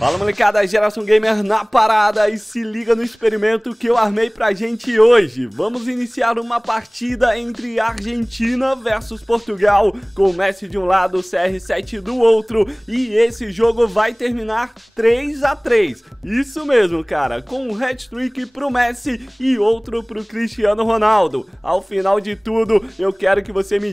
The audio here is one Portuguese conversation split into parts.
Fala molecada, Geração Gamer na parada e se liga no experimento que eu armei pra gente hoje. Vamos iniciar uma partida entre Argentina versus Portugal, com o Messi de um lado, o CR7 do outro, e esse jogo vai terminar 3 a 3 Isso mesmo, cara, com um hat-trick pro Messi e outro pro Cristiano Ronaldo. Ao final de tudo, eu quero que você me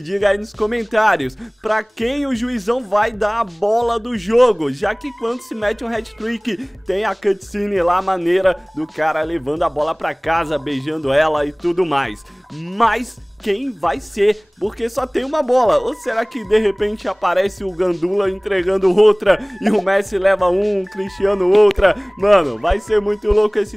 diga aí nos comentários pra quem o juizão vai dar a bola do jogo, já que quando se mete um hat-trick, tem a cutscene lá maneira do cara levando a bola pra casa, beijando ela e tudo mais. Mas quem vai ser, porque só tem uma bola. Ou será que de repente aparece o Gandula entregando outra e o Messi leva um, o Cristiano outra? Mano, vai ser muito louco esse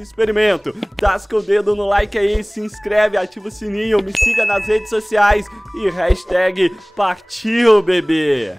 experimento. Tasca o dedo no like aí, se inscreve, ativa o sininho, me siga nas redes sociais e hashtag partiu, bebê.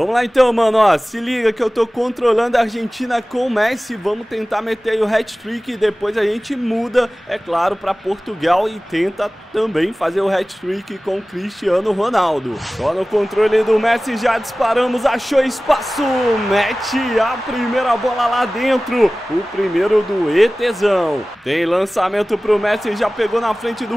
Vamos lá então, mano, ó, se liga que eu tô controlando a Argentina com o Messi, vamos tentar meter o hat-trick e depois a gente muda, é claro, pra Portugal e tenta também fazer o hat-trick com o Cristiano Ronaldo. Só no controle do Messi já disparamos, achou espaço, mete a primeira bola lá dentro, o primeiro do ETzão. Tem lançamento pro Messi, já pegou na frente do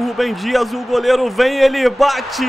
Rubem Dias, o goleiro vem, ele bate,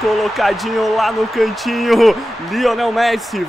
colocadinho lá no cantinho, Lionel Messi.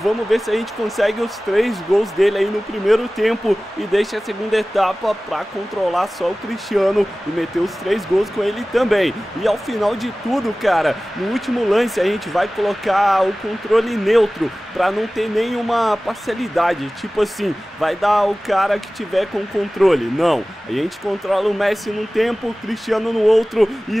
Vamos ver se a gente consegue os três gols dele aí no primeiro tempo e deixa a segunda etapa para controlar só o Cristiano e meter os três gols com ele também. E ao final de tudo, cara, no último lance a gente vai colocar o controle neutro para não ter nenhuma parcialidade. Tipo assim, vai dar o cara que tiver com controle. Não, a gente controla o Messi num tempo, o Cristiano no outro e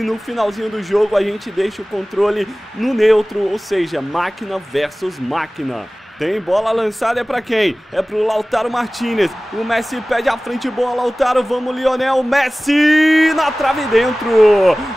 no finalzinho do jogo a gente deixa o controle no neutro, ou seja, máquina versus máquina máquina. Tem bola lançada, é pra quem? É pro Lautaro Martinez. O Messi pede a frente, boa Lautaro, vamos Lionel Messi na trave dentro.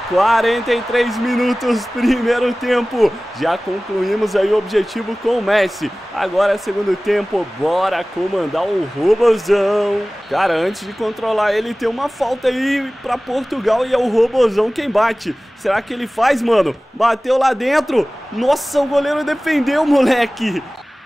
43 minutos, primeiro tempo. Já concluímos aí o objetivo com o Messi. Agora é segundo tempo, bora comandar o Robozão. Cara, antes de controlar ele, tem uma falta aí pra Portugal e é o Robozão quem bate. Será que ele faz, mano? Bateu lá dentro. Nossa, o goleiro defendeu, moleque.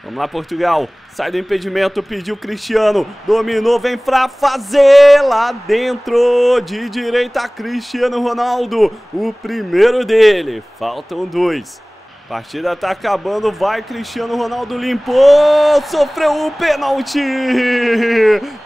Vamos lá, Portugal. Sai do impedimento, pediu Cristiano. Dominou, vem pra fazer lá dentro. De direita, Cristiano Ronaldo. O primeiro dele. Faltam dois. Partida tá acabando, vai Cristiano Ronaldo limpou, sofreu o pênalti.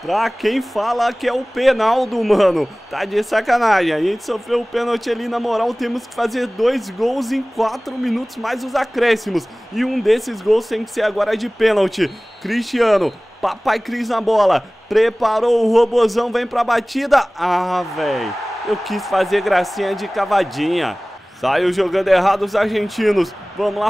Pra quem fala que é o penaldo, mano, tá de sacanagem. A gente sofreu o pênalti ali, na moral, temos que fazer dois gols em quatro minutos mais os acréscimos. E um desses gols tem que ser agora de pênalti. Cristiano, papai Cris na bola, preparou o robozão, vem pra batida. Ah, velho, eu quis fazer gracinha de cavadinha. Saiu jogando errado os argentinos. Vamos lá,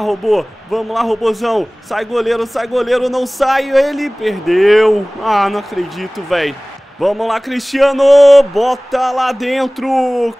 robô. Vamos lá, robôzão. Sai goleiro, sai goleiro. Não sai. Ele perdeu. Ah, não acredito, velho. Vamos lá, Cristiano. Bota lá dentro.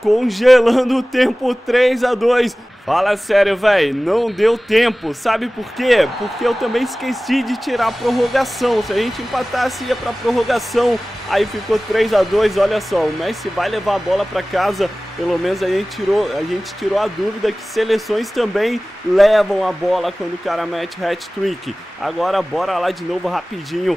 Congelando o tempo 3 a 2. Fala sério, velho, não deu tempo, sabe por quê? Porque eu também esqueci de tirar a prorrogação. Se a gente empatasse, ia pra prorrogação. Aí ficou 3 a 2 olha só, o Messi vai levar a bola para casa. Pelo menos a gente, tirou, a gente tirou a dúvida que seleções também levam a bola quando o cara mete hat-trick. Agora bora lá de novo rapidinho,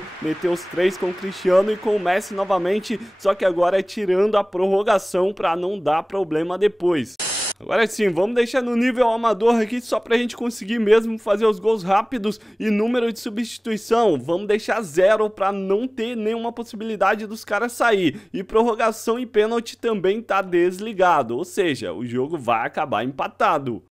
meter os três com o Cristiano e com o Messi novamente. Só que agora é tirando a prorrogação para não dar problema depois. Agora sim, vamos deixar no nível amador aqui só pra gente conseguir mesmo fazer os gols rápidos e número de substituição. Vamos deixar zero pra não ter nenhuma possibilidade dos caras sair. E prorrogação e pênalti também tá desligado, ou seja, o jogo vai acabar empatado.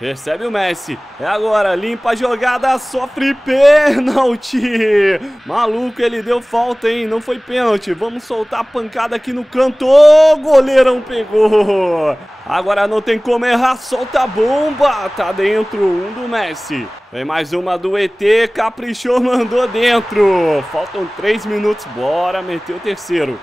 Recebe o Messi. É agora, limpa a jogada, sofre pênalti. Maluco, ele deu falta, hein? Não foi pênalti. Vamos soltar a pancada aqui no canto. O goleirão pegou. Agora não tem como errar, solta a bomba. Tá dentro, um do Messi. Vem mais uma do ET, caprichou, mandou dentro. Faltam três minutos, bora meter o terceiro.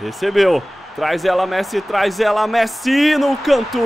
Recebeu. Traz ela, Messi, traz ela, Messi no canto.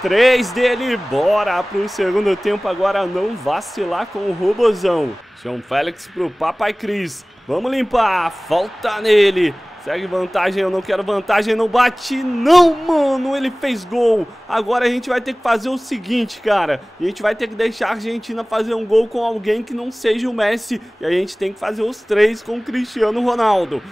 Três dele, bora pro segundo tempo agora não vacilar com o robozão. João Félix pro Papai Cris. Vamos limpar, falta nele. Segue vantagem, eu não quero vantagem, não bate, não, mano, ele fez gol. Agora a gente vai ter que fazer o seguinte, cara, a gente vai ter que deixar a Argentina fazer um gol com alguém que não seja o Messi, e a gente tem que fazer os três com o Cristiano Ronaldo.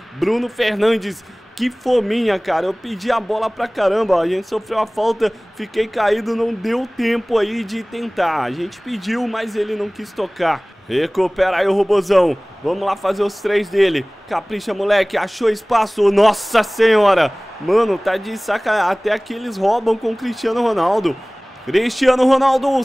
Bruno Fernandes, que fominha, cara. Eu pedi a bola pra caramba. A gente sofreu a falta, fiquei caído, não deu tempo aí de tentar. A gente pediu, mas ele não quis tocar. Recupera aí o robozão. Vamos lá fazer os três dele. Capricha, moleque. Achou espaço. Nossa senhora. Mano, tá de saca. Até aqui eles roubam com o Cristiano Ronaldo. Cristiano Ronaldo,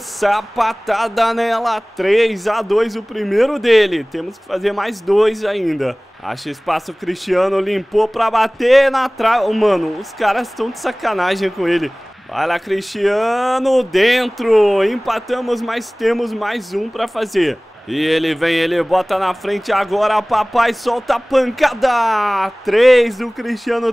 sapatada nela. 3 a 2 o primeiro dele. Temos que fazer mais dois ainda. Acha espaço, Cristiano limpou pra bater na trave. Oh, mano, os caras estão de sacanagem com ele. Vai lá, Cristiano, dentro. Empatamos, mas temos mais um pra fazer. E ele vem, ele bota na frente agora, papai solta a pancada! 3 do Cristiano,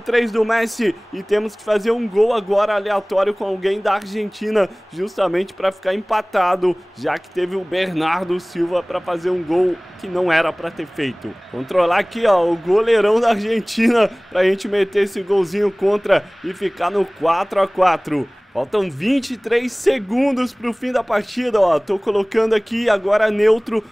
3 do Messi. E temos que fazer um gol agora aleatório com alguém da Argentina, justamente para ficar empatado, já que teve o Bernardo Silva para fazer um gol que não era para ter feito. Controlar aqui, ó, o goleirão da Argentina pra gente meter esse golzinho contra e ficar no 4 a 4 Faltam 23 segundos pro fim da partida, ó. Tô colocando aqui agora neutro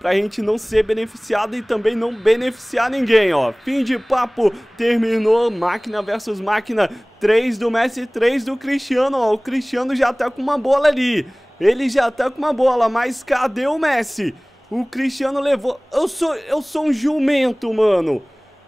pra gente não ser beneficiado e também não beneficiar ninguém, ó. Fim de papo, terminou máquina versus máquina. 3 do Messi, 3 do Cristiano, ó. O Cristiano já tá com uma bola ali. Ele já tá com uma bola, mas cadê o Messi? O Cristiano levou... Eu sou, eu sou um jumento, mano.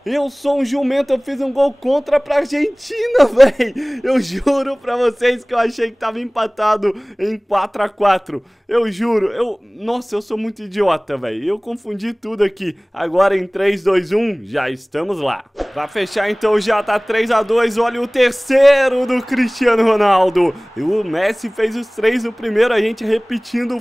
Eu sou um jumento, eu fiz um gol contra pra Argentina, velho. Eu juro pra vocês que eu achei que tava empatado em 4 a 4 Eu juro, eu... Nossa, eu sou muito idiota, velho. Eu confundi tudo aqui. Agora em 3, 2, 1, já estamos lá. Pra fechar, então, já tá 3 a 2 Olha o terceiro do Cristiano Ronaldo. E o Messi fez os três no primeiro, a gente repetindo o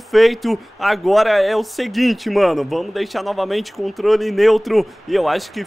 feito. Agora é o seguinte, mano. Vamos deixar novamente controle neutro. E eu acho que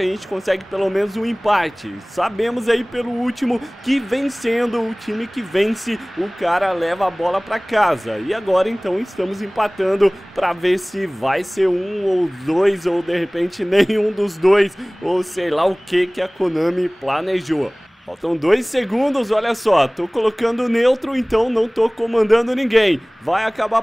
a gente consegue pelo menos um empate. Sabemos aí pelo último que vencendo o time que vence, o cara leva a bola para casa. E agora então estamos empatando para ver se vai ser um ou dois ou de repente nenhum dos dois ou sei lá o que que a Konami planejou. Faltam dois segundos, olha só, tô colocando neutro, então não tô comandando ninguém. Vai acabar a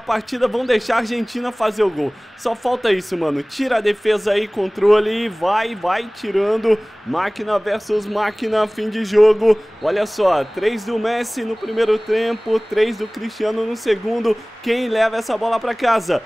partida, vão deixar a Argentina fazer o gol. Só falta isso, mano. Tira a defesa aí, controle, vai, vai tirando. Máquina versus máquina, fim de jogo. Olha só, três do Messi no primeiro tempo, três do Cristiano no segundo. Quem leva essa bola pra casa?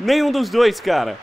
Nenhum dos dois, cara.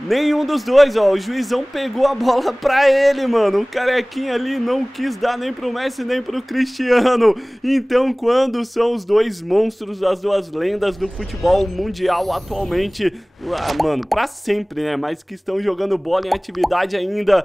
Nenhum dos dois, ó. O juizão pegou a bola pra ele, mano. O carequinha ali não quis dar nem pro Messi nem pro Cristiano. Então, quando são os dois monstros, as duas lendas do futebol mundial atualmente, ah, mano, pra sempre, né? Mas que estão jogando bola em atividade ainda,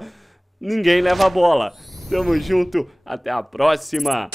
ninguém leva a bola. Tamo junto, até a próxima.